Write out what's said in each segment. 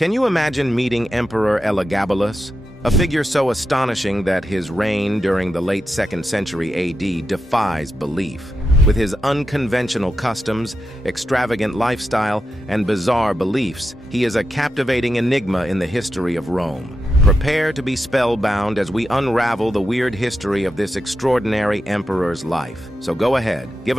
Can you imagine meeting Emperor Elagabalus? A figure so astonishing that his reign during the late 2nd century AD defies belief. With his unconventional customs, extravagant lifestyle, and bizarre beliefs, he is a captivating enigma in the history of Rome. Prepare to be spellbound as we unravel the weird history of this extraordinary emperor's life. So go ahead, give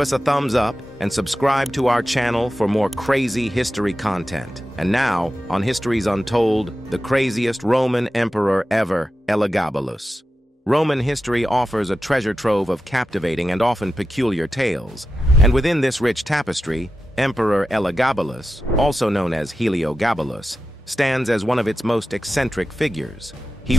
us a thumbs up, and subscribe to our channel for more crazy history content. And now, on Histories Untold, the craziest Roman emperor ever, Elagabalus. Roman history offers a treasure trove of captivating and often peculiar tales. And within this rich tapestry, Emperor Elagabalus, also known as Heliogabalus, stands as one of its most eccentric figures. He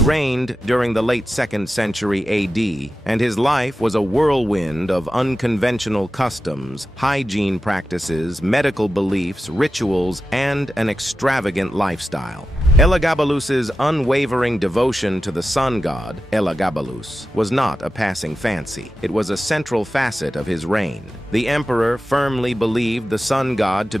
reigned during the late 2nd century AD, and his life was a whirlwind of unconventional customs, hygiene practices, medical beliefs, rituals, and an extravagant lifestyle. Elagabalus's unwavering devotion to the sun god, Elagabalus, was not a passing fancy. It was a central facet of his reign. The emperor firmly believed the sun god to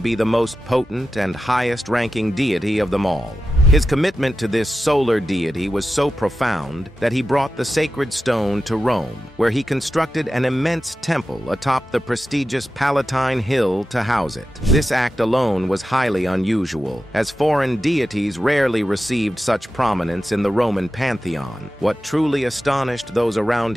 be the most potent and highest-ranking deity of them all. His commitment to this solar deity was so profound that he brought the sacred stone to Rome, where he constructed an immense temple atop the prestigious Palatine Hill to house it. This act alone was highly unusual, as foreign deities rarely received such prominence in the Roman pantheon. What truly astonished those around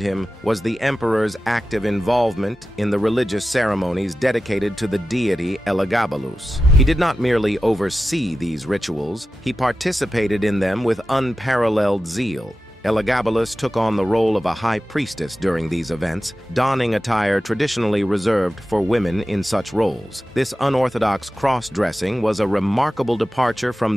him was the emperor's active involvement in the religious ceremonies dedicated to the deity Elagabalus. He did not merely oversee these rituals, he participated participated in them with unparalleled zeal. Elagabalus took on the role of a high priestess during these events, donning attire traditionally reserved for women in such roles. This unorthodox cross-dressing was a remarkable departure from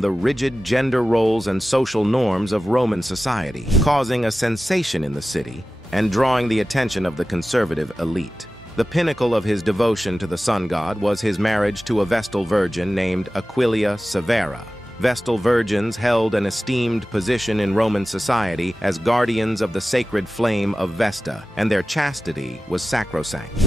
the rigid gender roles and social norms of Roman society, causing a sensation in the city and drawing the attention of the conservative elite. The pinnacle of his devotion to the sun god was his marriage to a Vestal virgin named Aquilia Severa. Vestal virgins held an esteemed position in Roman society as guardians of the sacred flame of Vesta, and their chastity was sacrosanct.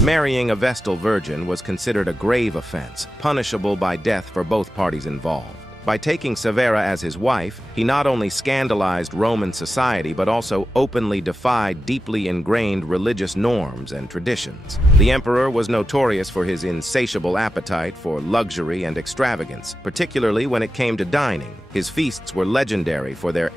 Marrying a Vestal virgin was considered a grave offense, punishable by death for both parties involved. By taking Severa as his wife, he not only scandalized Roman society but also openly defied deeply ingrained religious norms and traditions. The emperor was notorious for his insatiable appetite for luxury and extravagance, particularly when it came to dining. His feasts were legendary for their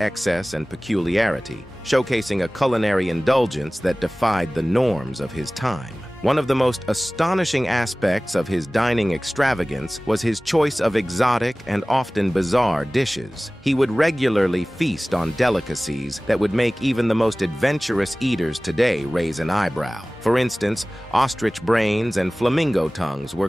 excess and peculiarity, showcasing a culinary indulgence that defied the norms of his time. One of the most astonishing aspects of his dining extravagance was his choice of exotic and often bizarre dishes. He would regularly feast on delicacies that would make even the most adventurous eaters today raise an eyebrow. For instance, ostrich brains and flamingo tongues were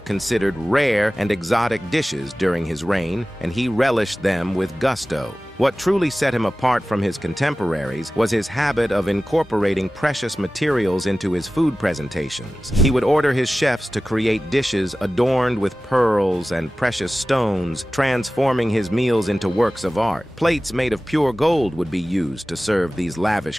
considered rare and exotic dishes during his reign, and he relished them with gusto. What truly set him apart from his contemporaries was his habit of incorporating precious materials into his food presentations. He would order his chefs to create dishes adorned with pearls and precious stones, transforming his meals into works of art. Plates made of pure gold would be used to serve these lavish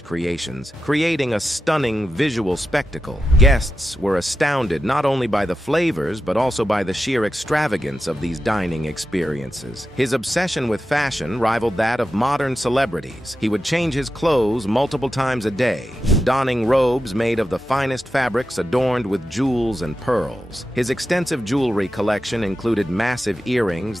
creations, creating a stunning visual spectacle. Guests were astounded not only by the flavors, but also by the sheer extravagance of these dining experiences. His obsession with fashion rivaled that that of modern celebrities. He would change his clothes multiple times a day, donning robes made of the finest fabrics adorned with jewels and pearls. His extensive jewelry collection included massive earrings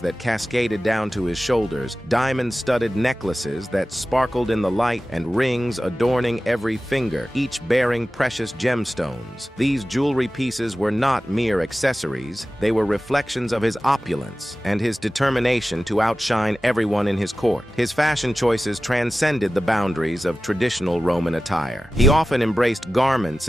that cascaded down to his shoulders, diamond-studded necklaces that sparkled in the light, and rings adorning every finger, each bearing precious gemstones. These jewelry pieces were not mere accessories, they were reflections of his opulence and his determination to outshine everyone in his court. His fashion choices transcended the boundaries of traditional Roman attire. He often embraced garments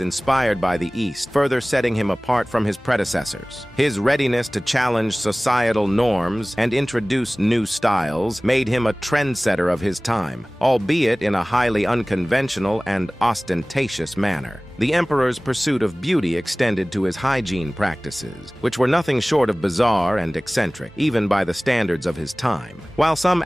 inspired by the East, further setting him apart from his predecessors. His readiness to challenge societal norms and introduce new styles made him a trendsetter of his time, albeit in a highly unconventional and ostentatious manner. The emperor's pursuit of beauty extended to his hygiene practices, which were nothing short of bizarre and eccentric, even by the standards of his time. While some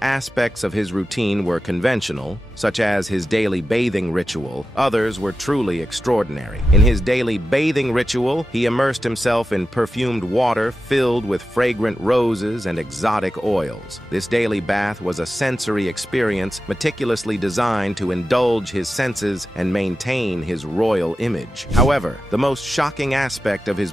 aspects of his routine were conventional, such as his daily bathing ritual, others were truly extraordinary. In his daily bathing ritual, he immersed himself in perfumed water filled with fragrant roses and exotic oils. This daily bath was a sensory experience meticulously designed to indulge his senses and maintain his royal image. However, the most shocking aspect of his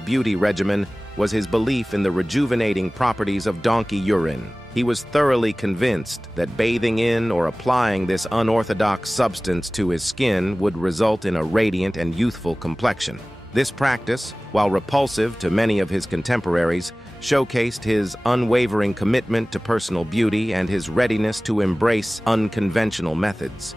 beauty regimen was his belief in the rejuvenating properties of donkey urine. He was thoroughly convinced that bathing in or applying this unorthodox substance to his skin would result in a radiant and youthful complexion. This practice, while repulsive to many of his contemporaries, showcased his unwavering commitment to personal beauty and his readiness to embrace unconventional methods.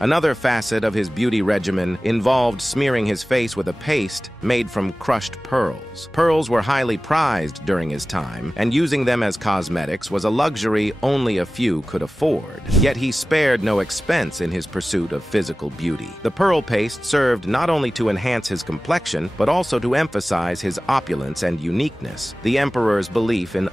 Another facet of his beauty regimen involved smearing his face with a paste made from crushed pearls. Pearls were highly prized during his time, and using them as cosmetics was a luxury only a few could afford. Yet he spared no expense in his pursuit of physical beauty. The pearl paste served not only to enhance his complexion, but also to emphasize his opulence and uniqueness. The emperor's belief in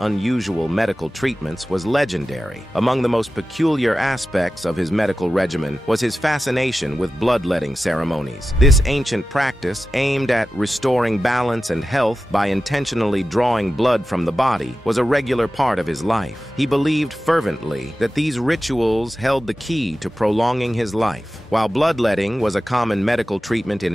unusual medical treatments was legendary. Among the most peculiar aspects of his medical regimen was his his fascination with bloodletting ceremonies. This ancient practice, aimed at restoring balance and health by intentionally drawing blood from the body, was a regular part of his life. He believed fervently that these rituals held the key to prolonging his life. While bloodletting was a common medical treatment in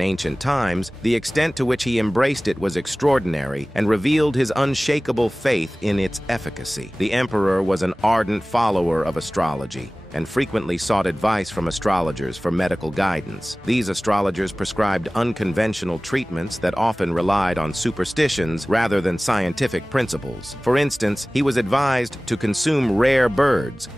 ancient times, the extent to which he embraced it was extraordinary and revealed his unshakable faith in its efficacy. The emperor was an ardent follower of astrology, and frequently sought advice from astrologers for medical guidance. These astrologers prescribed unconventional treatments that often relied on superstitions rather than scientific principles. For instance, he was advised to consume rare birds,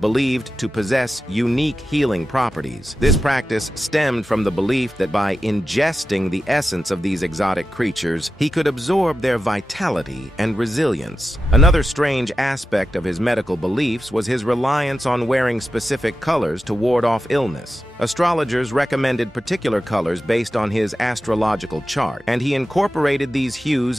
believed to possess unique healing properties. This practice stemmed from the belief that by ingesting the essence of these exotic creatures, he could absorb their vitality and resilience. Another strange aspect of his medical beliefs was his reliance on wearing specific colors to ward off illness. Astrologers recommended particular colors based on his astrological chart, and he incorporated these hues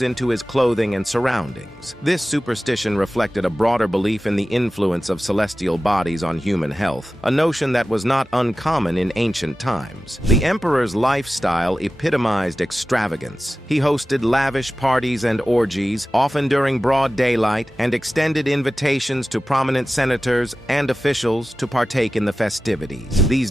into his clothing and surroundings. This superstition reflected a broader belief in the influence of celestial bodies on human health, a notion that was not uncommon in ancient times. The emperor's lifestyle epitomized extravagance. He hosted lavish parties and orgies, often during broad daylight, and extended invitations to prominent senators and officials to partake in the festivities. These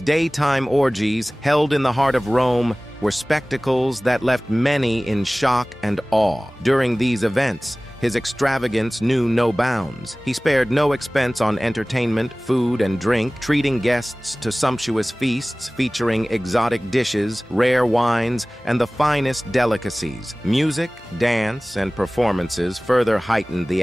daytime orgies held in the heart of Rome were spectacles that left many in shock and awe. During these events, his extravagance knew no bounds. He spared no expense on entertainment, food, and drink, treating guests to sumptuous feasts featuring exotic dishes, rare wines, and the finest delicacies. Music, dance, and performances further heightened the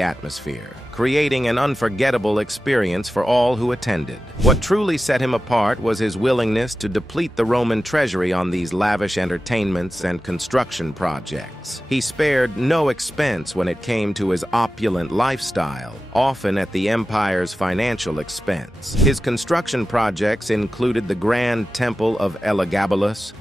atmosphere creating an unforgettable experience for all who attended. What truly set him apart was his willingness to deplete the Roman treasury on these lavish entertainments and construction projects. He spared no expense when it came to his opulent lifestyle, often at the empire's financial expense. His construction projects included the Grand Temple of Elagabalus,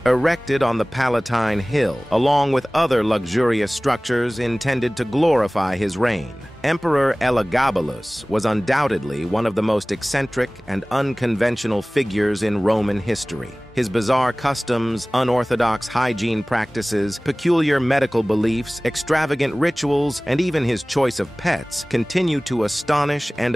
erected on the Palatine Hill, along with other luxurious structures intended to glorify his reign. Emperor Elagabalus was undoubtedly one of the most eccentric and unconventional figures in Roman history. His bizarre customs, unorthodox hygiene practices, peculiar medical beliefs, extravagant rituals, and even his choice of pets continue to astonish and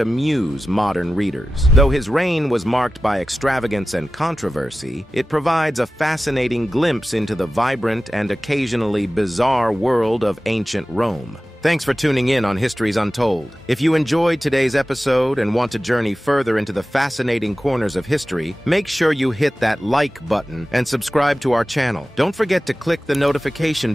amuse modern readers. Though his reign was marked by extravagance and controversy, it provides a fascinating glimpse into the vibrant and occasionally bizarre world of ancient Rome. Thanks for tuning in on Histories Untold. If you enjoyed today's episode and want to journey further into the fascinating corners of history, make sure you hit that like button and subscribe to our channel. Don't forget to click the notification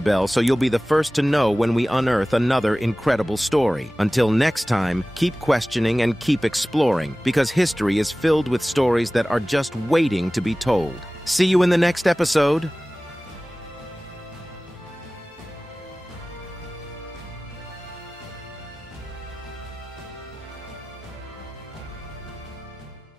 bell so you'll be the first to know when we unearth another incredible story. Until next time, keep questioning and keep exploring because history is filled with stories that are just waiting to be told. See you in the next episode.